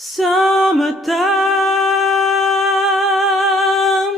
Summertime,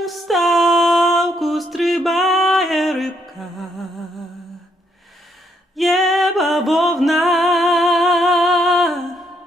в ставку стрибає рибка, є бавовна,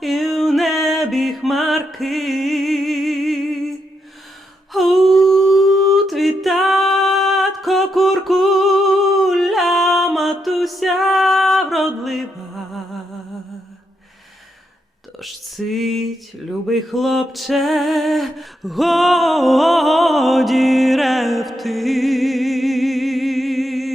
і в небі хмарки. Тож цить, любий хлопче, годі ревти.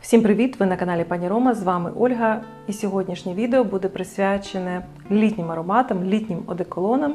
Всім привіт! Ви на каналі Пані Рома. З вами Ольга. І сьогоднішнє відео буде присвячене літнім ароматам, літнім одеколонам,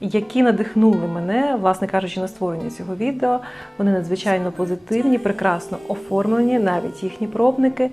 які надихнули мене, власне кажучи, на створення цього відео. Вони надзвичайно позитивні, прекрасно оформлені, навіть їхні пробники.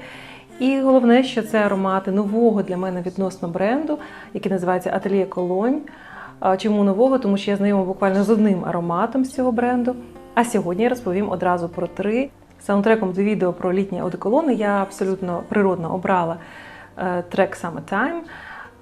І головне, що це аромати нового для мене відносно бренду, який називається Atelier Cologne. А Чому нового? Тому що я знайома буквально з одним ароматом з цього бренду. А сьогодні я розповім одразу про три. Саундтреком до відео про літні одеколони я абсолютно природно обрала е, трек Summertime,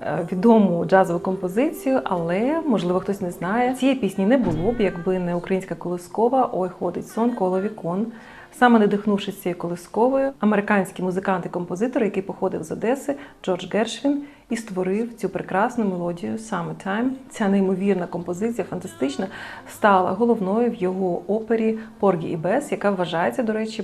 е, відому джазову композицію, але можливо хтось не знає. Цієї пісні не було б, якби не українська колискова Ой, ходить сон коло вікон. Саме надихнувшись цією колисковою, американський музикант і композитор, який походив з Одеси, Джордж Гершвін, і створив цю прекрасну мелодію Summertime. Ця неймовірна композиція, фантастична, стала головною в його опері Поргі і Бес, яка вважається, до речі,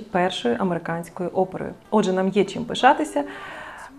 першою американською оперою. Отже, нам є чим пишатися.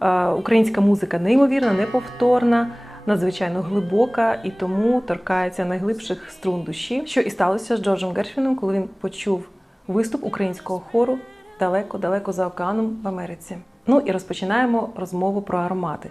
Е, Українська музика неймовірна, неповторна. Надзвичайно глибока і тому торкається найглибших струн душі, що і сталося з Джорджем Гершвіном, коли він почув виступ українського хору далеко-далеко за океаном в Америці. Ну і розпочинаємо розмову про аромати.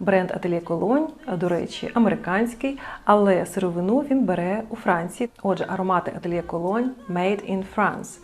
Бренд Atelier Cologne, до речі, американський, але сировину він бере у Франції. Отже, аромати Atelier Cologne Made in France.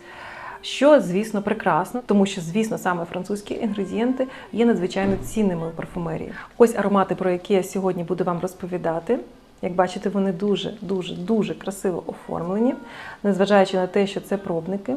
Що, звісно, прекрасно, тому що, звісно, саме французькі інгредієнти є надзвичайно цінними у парфумерії. Ось аромати, про які я сьогодні буду вам розповідати. Як бачите, вони дуже, дуже, дуже красиво оформлені, незважаючи на те, що це пробники.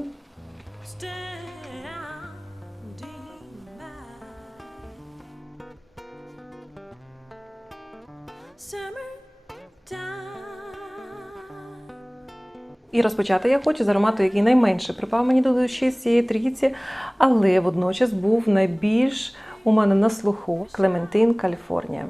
І розпочати я хочу з аромату, який найменше припав мені до душі з цієї трійці, але водночас був найбільш у мене на слуху Клементин Каліфорнія.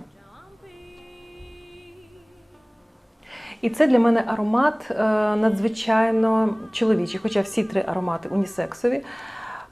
І це для мене аромат е, надзвичайно чоловічий, хоча всі три аромати унісексові.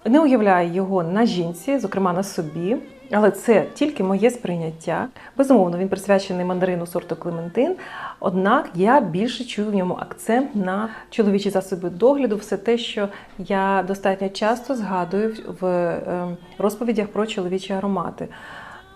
Не уявляю його на жінці, зокрема на собі, але це тільки моє сприйняття. Безумовно, він присвячений мандарину сорту Клементин. Однак я більше чую в ньому акцент на чоловічі засоби догляду, все те, що я достатньо часто згадую в е, розповідях про чоловічі аромати.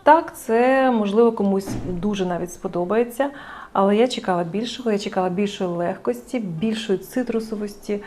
Так, це можливо комусь дуже навіть сподобається, але я чекала більшого, я чекала більшої легкості, більшої цитрусовості,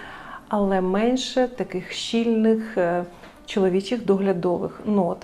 але менше таких щільних е, чоловічих доглядових нот.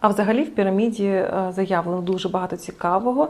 А взагалі в піраміді е, заявлено дуже багато цікавого.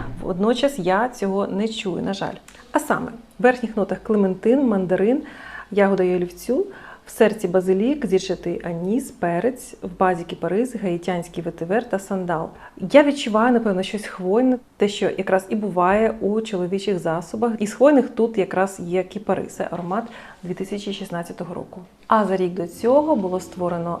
Водночас я цього не чую, на жаль. А саме в верхніх нотах клементин, мандарин, ягода ялівцю, в серці базилік, зірчатий аніс, перець, в базі кіпарис, гаїтянський ветивер та сандал. Я відчуваю, напевно, щось хвойне, те, що якраз і буває у чоловічих засобах. Із хвойних тут якраз є кіпарис, аромат 2016 року. А за рік до цього було створено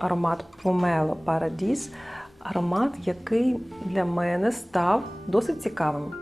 аромат Pomelo Paradis, аромат, який для мене став досить цікавим.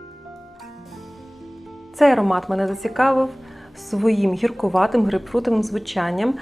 Цей аромат мене зацікавив своїм гіркуватим грейпфрутовим звучанням.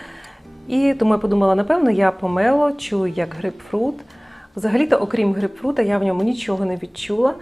І тому я подумала, напевно, я помело чую як грейпфрут. Взагалі-то, окрім грейпфрута, я в ньому нічого не відчула.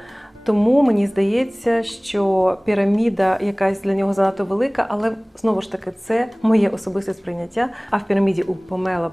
Тому мені здається, що піраміда якась для нього занадто велика, але знову ж таки це моє особисте сприйняття. А в піраміді у Помела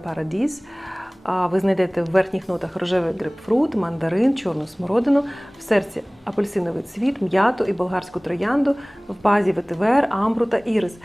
а ви знайдете в верхніх нотах рожевий грейпфрут, мандарин, чорну смородину, в серці апельсиновий цвіт, м'яту і болгарську троянду, в базі ветивер, амбру та ірис.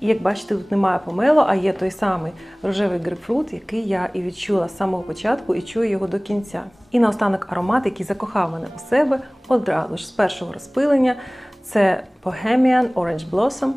І як бачите, тут немає помело, а є той самий рожевий грейпфрут, який я і відчула з самого початку і чую його до кінця. І наостанок аромат, який закохав мене у себе одразу ж з першого розпилення. Це Bohemian Orange Blossom.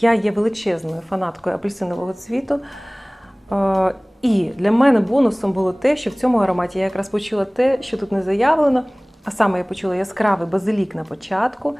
Я є величезною фанаткою апельсинового цвіту. Е, І для мене бонусом було те, що в цьому ароматі я якраз почула те, що тут не заявлено, А саме я почула яскравий базилік на початку.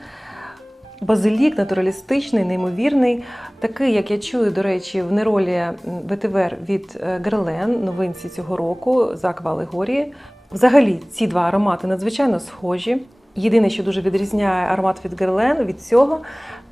Базилік натуралістичний, неймовірний, такий, як я чую, до речі, в неролі ветивер від е, Герлен, новинці цього року з Аква Алегорії. Взагалі, ці два аромати надзвичайно схожі. Єдине, що дуже відрізняє аромат від Герлен від цього,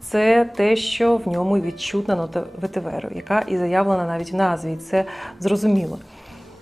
це те, що в ньому відчутна нота ветиверу, яка і заявлена навіть в назві, це зрозуміло.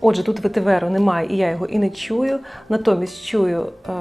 Отже, тут ветиверу немає, і я його і не чую. Натомість чую е,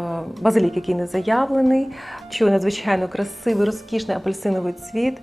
базилік, який не заявлений, чую надзвичайно красивий, розкішний апельсиновий цвіт,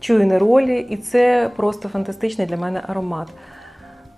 чую неролі, і це просто фантастичний для мене аромат.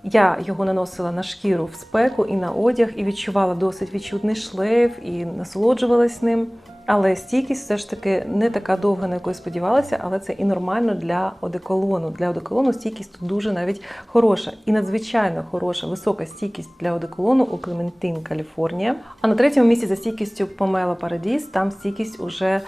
Я його наносила на шкіру в спеку і на одяг, і відчувала досить відчутний шлейф, і насолоджувалась ним. Але стійкість все ж таки не така довга, на яку я сподівалася, але це і нормально для одеколону. Для одеколону стійкість тут дуже навіть хороша і надзвичайно хороша, висока стійкість для одеколону у Клементин, Каліфорнія. А на третьому місці за стійкістю Помела Парадіс, там стійкість уже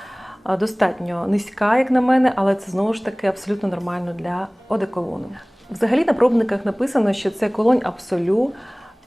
достатньо низька, як на мене, але це знову ж таки абсолютно нормально для одеколону. Взагалі на пробниках написано, що це колонь Absolu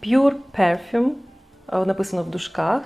Pure Perfume, е, написано в дужках.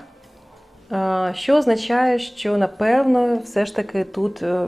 Що означає, що напевно все ж таки тут е,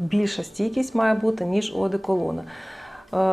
більша стійкість має бути, ніж у одеколона.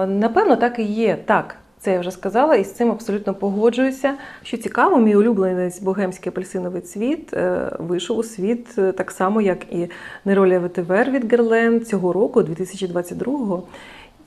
Напевно, так і є. Так, це я вже сказала, і з цим абсолютно погоджуюся. Що цікаво, мій улюблений богемський апельсиновий цвіт е, вийшов у світ е, так само, як і Неролія Ветивер від Герлен цього року, 2022-го.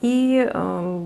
І е,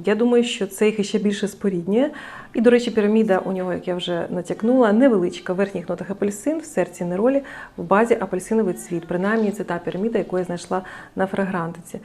я думаю, що це їх ще більше споріднює. І, до речі, піраміда у нього, як я вже натякнула, невеличка. В верхніх нотах апельсин, в серці неролі, в базі апельсиновий цвіт. Принаймні, це та піраміда, яку я знайшла на фрагрантиці.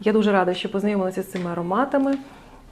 Я дуже рада, що познайомилася з цими ароматами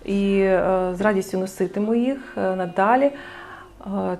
і е, з радістю носитиму їх е, надалі е,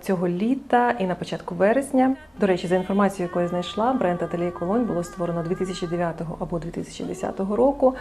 цього літа і на початку вересня. До речі, за інформацією, яку я знайшла, бренд Atelier Cologne було створено 2009 або 2010 року.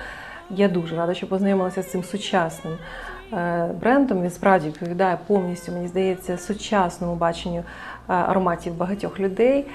Я дуже рада, що познайомилася з цим сучасним е, брендом. Він справді відповідає повністю, мені здається, сучасному баченню е, ароматів багатьох людей.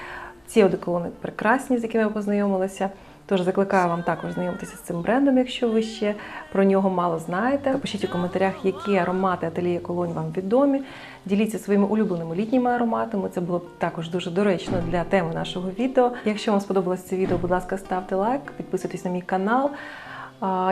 Ці одеколони прекрасні, з якими я познайомилася. Тож закликаю вам також знайомитися з цим брендом, якщо ви ще про нього мало знаєте. Пишіть у коментарях, які аромати ательє Колонь вам відомі. Діліться своїми улюбленими літніми ароматами. Це було б також дуже доречно для теми нашого відео. Якщо вам сподобалось це відео, будь ласка, ставте лайк, підписуйтесь на мій канал.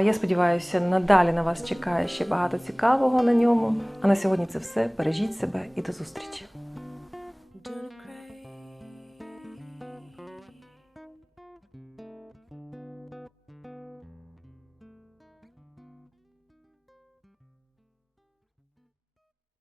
Я сподіваюся, надалі на вас чекає ще багато цікавого на ньому. А на сьогодні це все. Бережіть себе і до зустрічі!